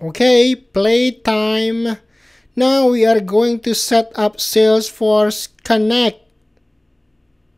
Okay, playtime. Now we are going to set up Salesforce Connect.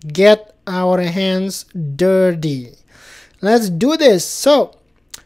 Get our hands dirty. Let's do this. So,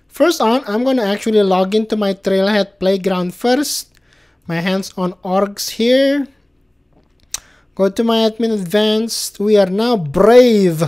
first on, I'm going to actually log into my Trailhead Playground first. My hands on orgs here. Go to my admin advanced. We are now brave.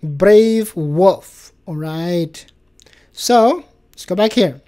Brave wolf. All right. So, let's go back here.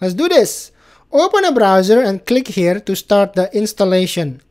Let's do this. Open a browser and click here to start the installation.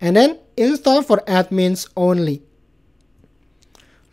And then install for admins only.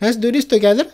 Let's do this together.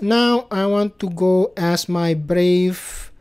Now I want to go as my brave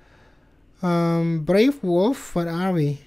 um, brave wolf. What are we?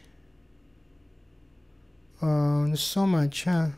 So much, huh?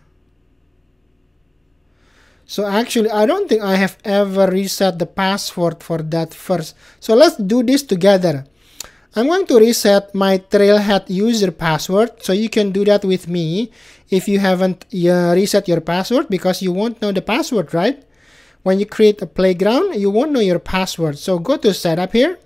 So actually, I don't think I have ever reset the password for that first. So let's do this together. I'm going to reset my Trailhead user password. So you can do that with me if you haven't uh, reset your password because you won't know the password, right? When you create a playground, you won't know your password. So go to setup here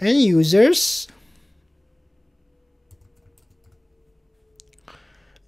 and users.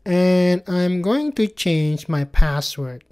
And I'm going to change my password.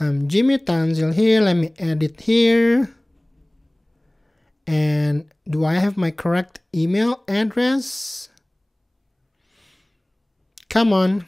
I'm Jimmy Tanzil here. Let me edit here. And do I have my correct email address? Come on.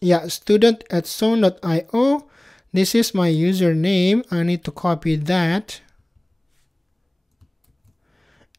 Yeah, student at sown.io. This is my username. I need to copy that.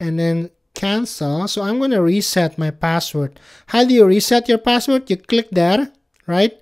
And then cancel. So I'm going to reset my password. How do you reset your password? You click there, right?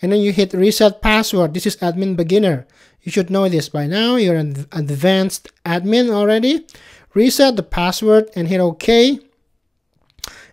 And then you hit reset password. This is admin beginner. You should know this by now. You're an advanced admin already. Reset the password and hit OK.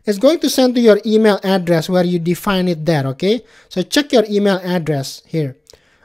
It's going to send to your email address where you define it there, okay? So check your email address here.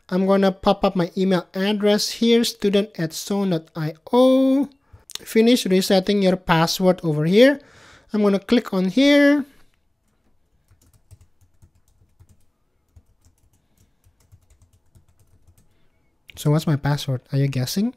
I'm going to pop up my email address here, student at sown.io. Finish resetting your password over here. I'm going to click on here. So what's my password? Are you guessing?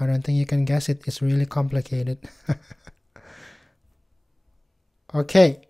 I don't think you can guess it. It's really complicated. okay.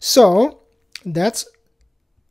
So that's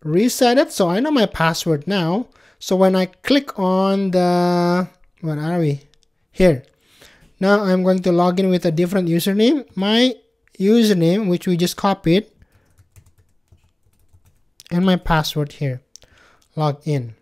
reset it. So I know my password now. So when I click on the, where are we? Here. Now I'm going to log in with a different username. My username, which we just copied, and my password here. Log in.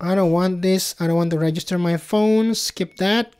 I don't want this. I don't want to register my phone. Skip that.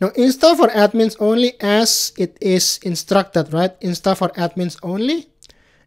Now install for admins only as it is instructed, right? Install for admins only.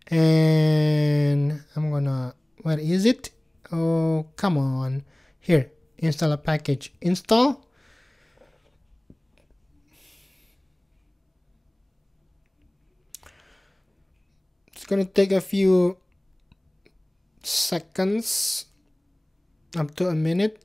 And I'm gonna, where is it? Oh, come on. Here, install a package. Install. It's gonna take a few seconds up to a minute.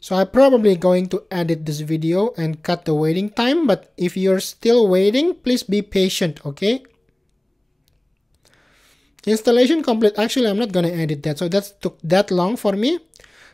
So I'm probably going to edit this video and cut the waiting time, but if you're still waiting, please be patient, okay? Installation complete. Actually, I'm not going to edit that, so that took that long for me.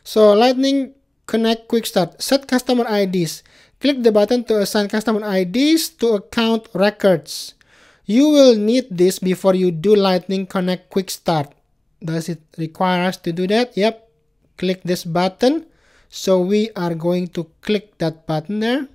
So Lightning Connect Quick Start. Set customer IDs. Click the button to assign customer IDs to account records. You will need this before you do Lightning Connect Quick Start. Does it require us to do that? Yep. Click this button. So we are going to click that button there.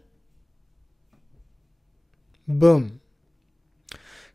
Boom.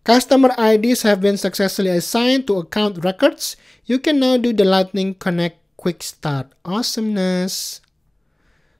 Customer IDs have been successfully assigned to account records. You can now do the Lightning Connect Quick Start. Awesomeness.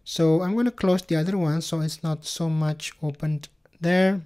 So I'm going to close the other one so it's not so much opened there.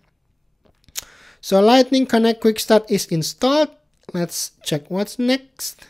So Lightning Connect Quick Start is installed. Let's check what's next.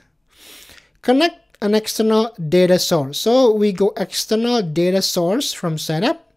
Connect an external data source. So we go external data source from setup.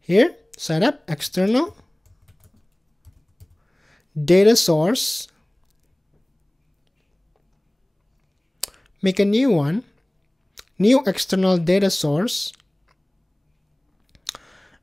Here, setup, external, data source. Make a new one, new external data source.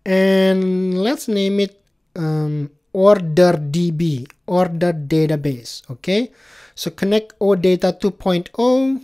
And let's name it um, order DB, order database. Okay, so connect OData 2.0,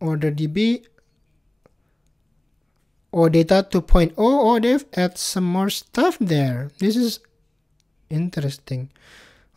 order DB, OData 2.0. Oh, they've added some more stuff there. This is interesting.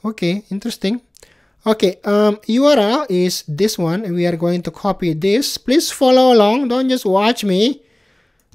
Okay, interesting. Okay, um, URL is this one. We are going to copy this. Please follow along. Don't just watch me.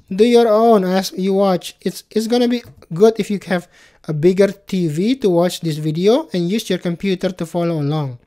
Do your own as you watch. It's it's gonna be good if you have a bigger TV to watch this video and use your computer to follow along.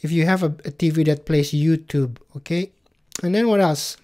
If you have a, a TV that plays YouTube, okay. And then what else?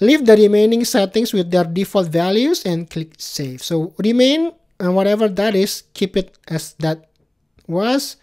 Leave the remaining settings with their default values and click save. So remain and whatever that is, keep it as that was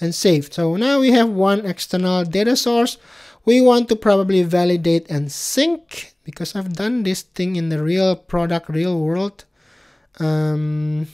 and saved. So now we have one external data source. We want to probably validate and sync because I've done this thing in the real product, real world. Um,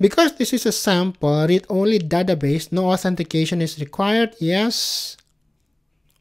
because this is a sample read-only database, no authentication is required. Yes.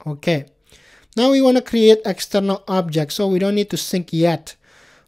Okay. Now we want to create external objects, so we don't need to sync yet.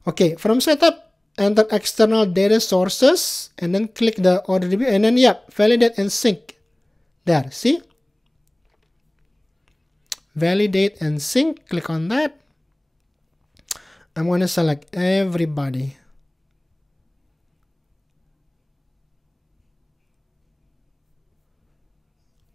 Okay, from setup, enter external data sources and then click the order DB and then yeah, validate and sync. There, see? Validate and sync, click on that. I'm to select everybody.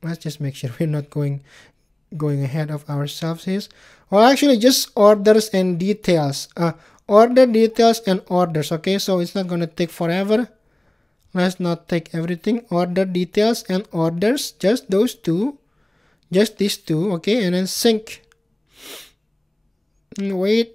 Let's just make sure we're not going going ahead of ourselves here. Well, actually, just orders and details. Uh, order details and orders okay? So it's not to take forever. Let's not take everything. Order details and orders just those two just these two okay? And then sync. And wait.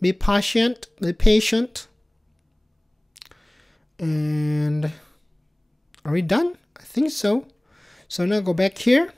Be patient. Be patient. And are we done? I think so. So now go back here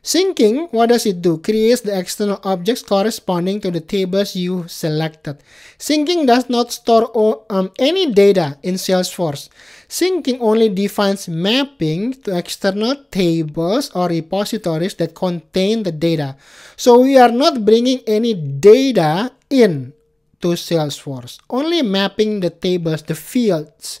Syncing, what does it do? Creates the external objects corresponding to the tables you selected. Syncing does not store um, any data in Salesforce. Syncing only defines mapping to external tables or repositories that contain the data. So we are not bringing any data in to Salesforce. Only mapping the tables, the fields.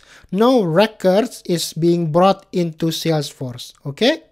No records is being brought into Salesforce. Okay?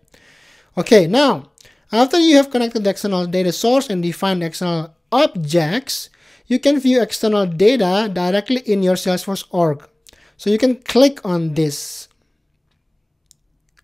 Okay, now after you have connected the external data source and defined external objects, you can view external data directly in your Salesforce org. So you can click on this.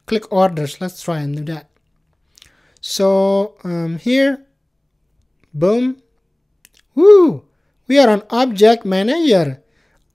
Click orders. Let's try and do that. So um, here, boom. Woo! We are on object manager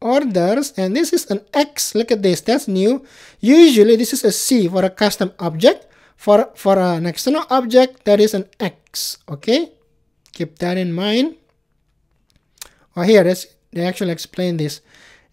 orders and this is an X. Look at this. That's new. Usually this is a C for a custom object for for an external object that is an x okay? Keep that in mind. Oh here they actually explain this.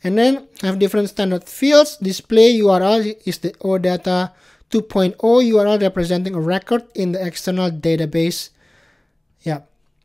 And then have different standard fields. Display url is the odata 2.0 url representing a record in the external database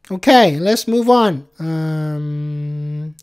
okay let's move on um,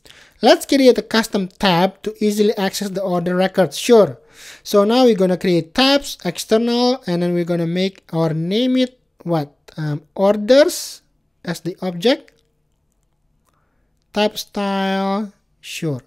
let's create a custom tab to easily access the order records sure so now we're going to create tabs, external, and then we're going to make or name it what? Um, orders as the object. Tab style, sure.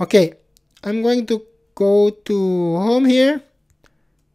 Okay, I'm going to go to home here,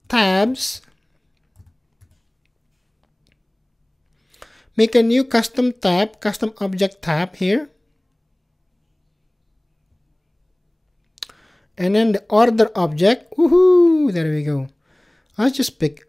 tabs, make a new custom tab, custom object tab here. and then the order object. Woohoo! There we go. Let's just pick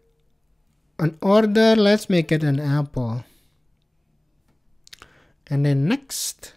an order. Let's make it an apple. And then next.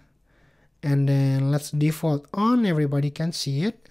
And then let's default on. Everybody can see it.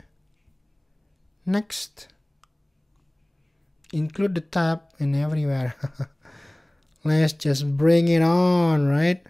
Next. Include the tab and everywhere let's just bring it on right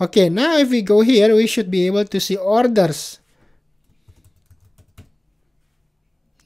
okay now if we go here we should be able to see orders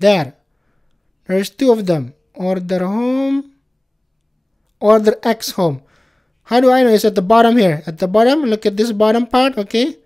There. There's two of them. Order home. Order X home. How do I know? It's at the bottom here. At the bottom, look at this bottom part, okay?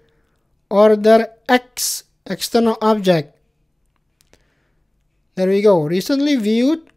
Order X, external object. There we go. Recently viewed.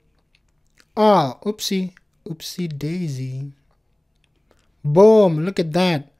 Ah, oopsie. Oopsie daisy. Boom, look at that.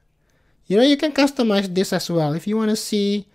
You know, you can customize this as well. If you want to see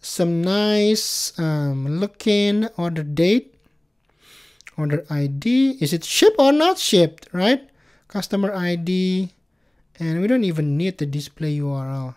some nice um, looking order date, order ID, is it shipped or not shipped, right? Customer ID, and we don't even need the display URL.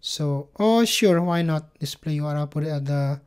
So, oh sure, why not display URL, put it at the,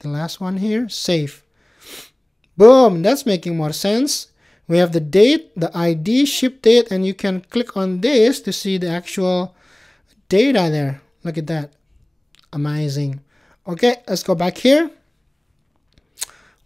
the last one here, save. Boom, that's making more sense. We have the date, the ID, ship date, and you can click on this to see the actual data there. Look at that. Amazing. Okay, let's go back here.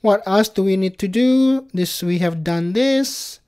What else do we need to do? This we have done this.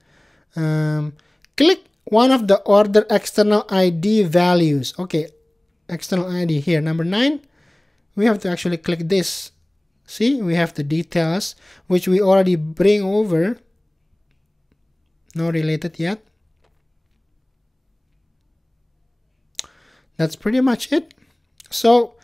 Um, click one of the order external ID values. Okay, external ID here, number nine. We have to actually click this. See, we have the details, which we already bring over no related yet. That's pretty much it. So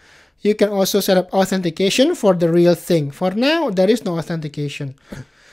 you can also set up authentication for the real thing. For now there is no authentication.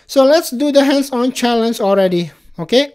So let's do the hands-on challenge already okay?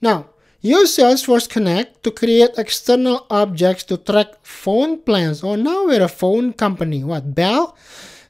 Now use salesforce connect to create external objects to track phone plans. Oh now we're a phone company. What bell?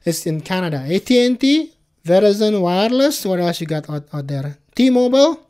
It's in canada. At&t verizon wireless. What else you got out, out there? T-mobile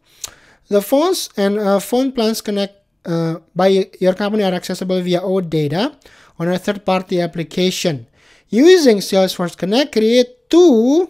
the phones and uh, phone plans connect uh, by your company are accessible via OData on a third-party application. Using Salesforce Connect, create two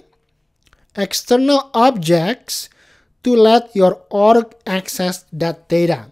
external objects to let your org access that data.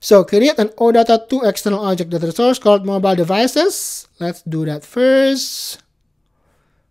So create an OData 2 external object data source called mobile devices. Let's do that first.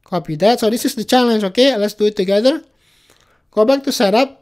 Copy that. So this is the challenge, okay? Let's do it together. Go back to setup.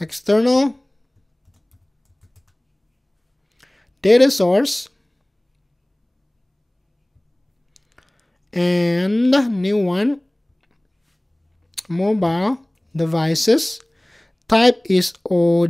External data source and new one mobile devices type is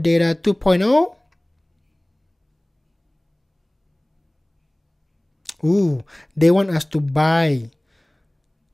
data 2.0 Ooh, they want us to buy.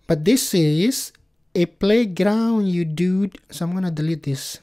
But this is a playground, you dude. So I'm gonna delete this.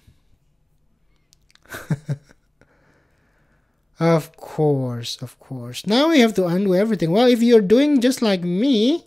of course, of course. Now we have to undo everything. Well, if you're doing just like me,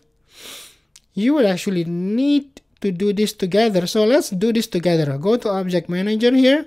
you will actually need to do this together. So let's do this together. Go to Object Manager here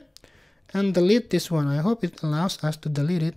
and delete this one. I hope it allows us to delete it.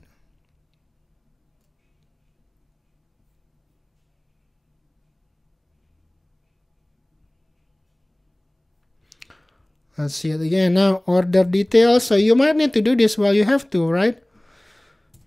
Let's see it again. Now order details. So you might need to do this well you have to right?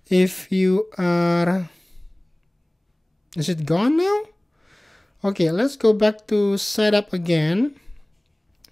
If you are is it gone now? Okay let's go back to setup again.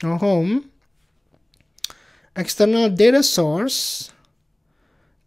Now home. External data source.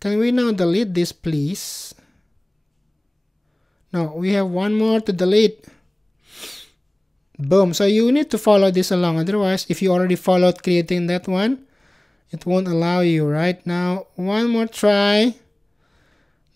Can we now delete this please? No we have one more to delete Boom. So you need to follow this along. Otherwise, if you already followed creating that one, it won't allow you. Right now, one more try.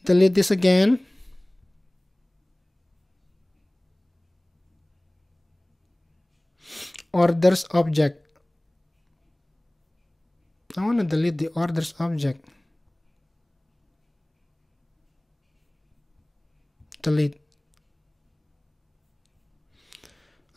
Delete this again. Orders object. I want to delete the orders object. Delete.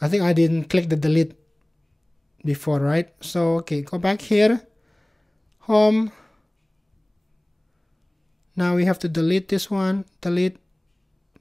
I think I didn't click the delete before, right? So, okay, go back here, home. Now we have to delete this one, delete,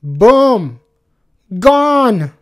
boom, gone.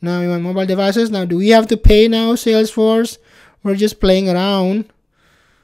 Now we want mobile devices. Now, do we have to pay now, Salesforce? We're just playing around.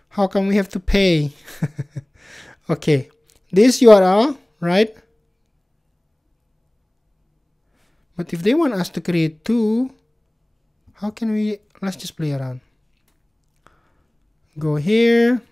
How come we have to pay? okay, this URL, right? But if they want us to create two, how can we, let's just play around. Go here,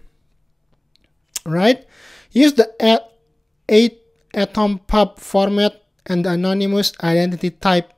right? Use the at 8 atom pub format and the anonymous identity type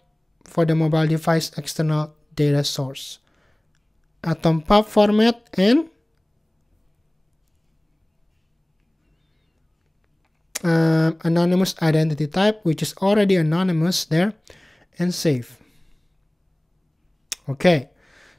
for the mobile device external data source. Atom pub format and um, anonymous identity type which is already anonymous there and save okay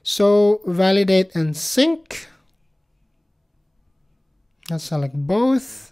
So validate and sync. Let's select both.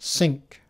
Sync.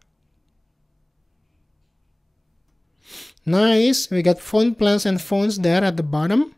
Nice. We got phone plans and phones there at the bottom.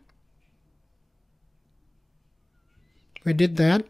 We did that.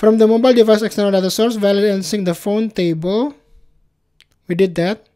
From the mobile device external data source, sync the phone table. We did that.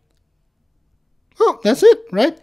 Oh, that's it, right?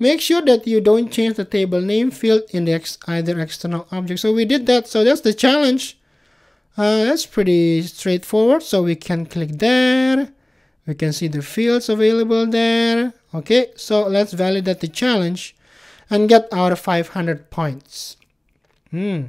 Make sure that you don't change the table name field in the ex either external object. So we did that. So that's the challenge. Uh, that's pretty straightforward. So we can click there. We can see the fields available there. Okay, so let's validate the challenge and get our 500 points. Hmm.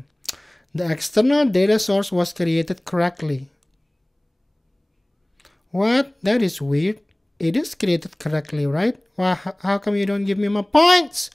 The external data source was created correctly. What? That is weird. It is created correctly, right? Why, how come you don't give me my points?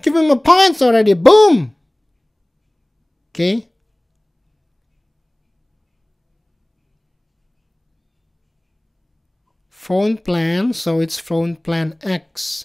Give me my points already. Boom! Okay. Phone plan, so it's phone plan X.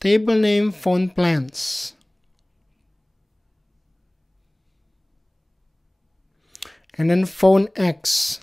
table name phone plans. And then phone X.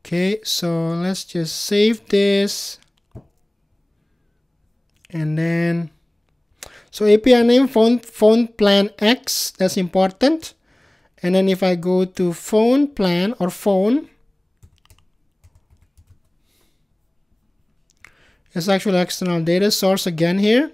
Okay so let's just save this. And then so API name phone phone plan X that's important. And then if I go to phone plan or phone It's actually external data source again here.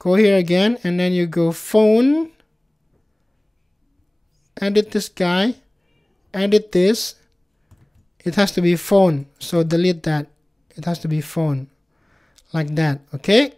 Go here again and then you go phone. Edit this guy. Edit this. It has to be phone. So delete that. It has to be phone. Like that. Okay.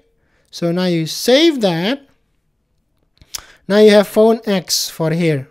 So now you save that. Now you have phone X for here.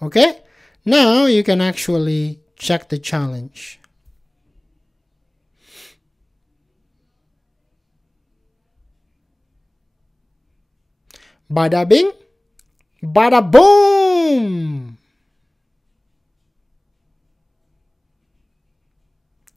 Okay. Now you can actually check the challenge. Bada bing, bada boom.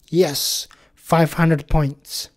Yes, 500 points.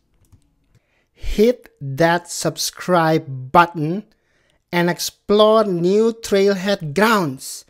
Hit that subscribe button and explore new trailhead grounds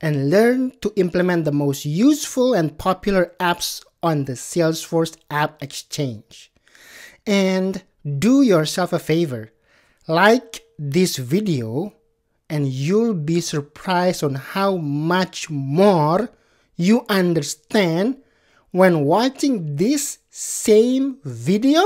and learn to implement the most useful and popular apps on the Salesforce App Exchange. And do yourself a favor, like this video and you'll be surprised on how much more you understand when watching this same video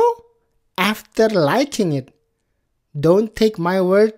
after liking it. Don't take my word.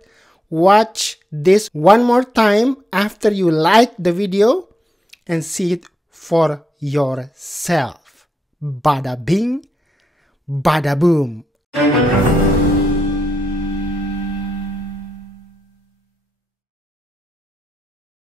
Watch this one more time after you like the video and see it for yourself. Bada bing, bada boom.